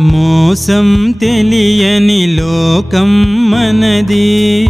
మోసం తెలియని లోకం మనది.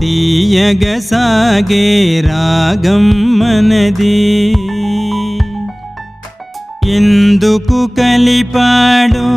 తీయగ సాగే రాగం మనది. ఎందుకు కలిపాడో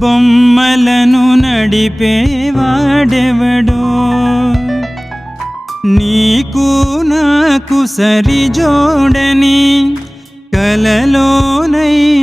బొమ్మలను నడిపేవాడెవడో? నీకు నాకు సరిజోడని కలలోనై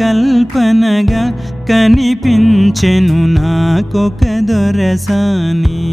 కల్పనగా కనిపించెను నాకొక దొరసాని.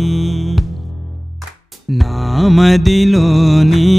నామదిలోని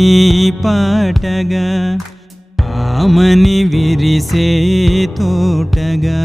పాటగా ఆమని విరిసే తోటగా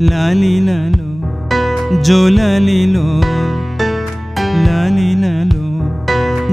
లాలిలలో జోలలిలో లాలిలలో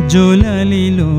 జోలలిలో.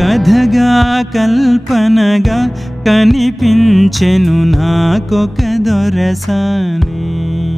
కథగా కల్పనగా కనిపించెను నాకొక దొరసానే.